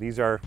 These are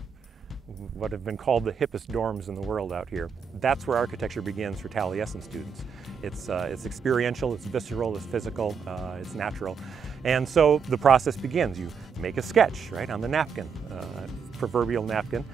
what have been called the hippest dorms in the world out here. That's where architecture begins for Taliesin students. It's, uh, it's experiential, it's visceral, it's physical, uh, it's natural. And so the process begins. You make a sketch, right, on the napkin, uh, proverbial napkin.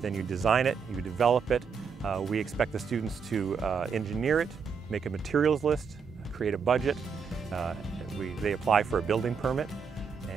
Then you design it, you develop it. Uh, we expect the students to uh, engineer it, make a materials list, create a budget. Uh, we, they apply for a building permit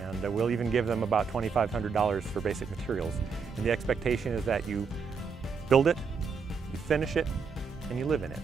and uh, we'll even give them about $2,500 for basic materials. And the expectation is that you build it, you finish it, and you live in it.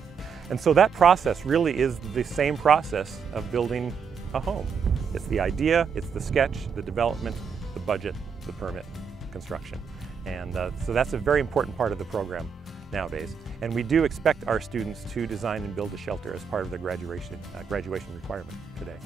And so that process really is the same process of building a home. It's the idea, it's the sketch, the development, the budget, the permit, construction. And uh, so that's a very important part of the program nowadays. And we do expect our students to design and build a shelter as part of their graduation, uh, graduation requirement today.